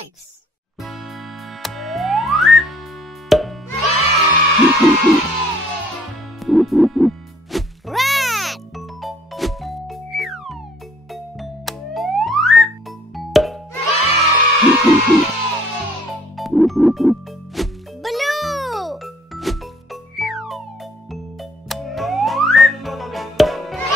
Colorites! Red!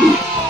Blue!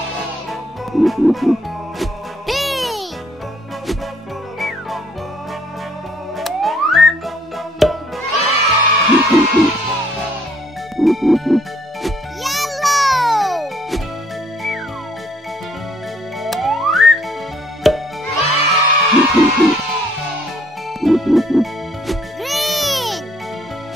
Red.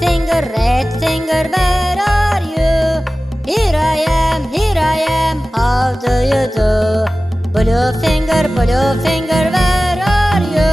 Finger, red finger, where finger, finger, where are you?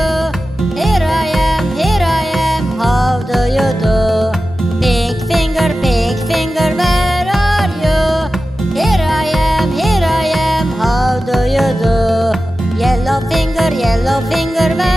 Here I am, here I am, how do you do? Pink finger, pink finger, where are you? Here I am, here I am, how do you do? Yellow finger, yellow finger, where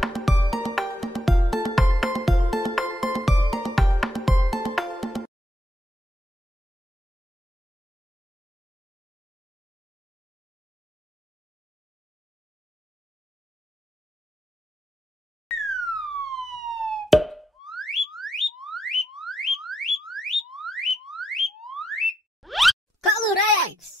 Colorites!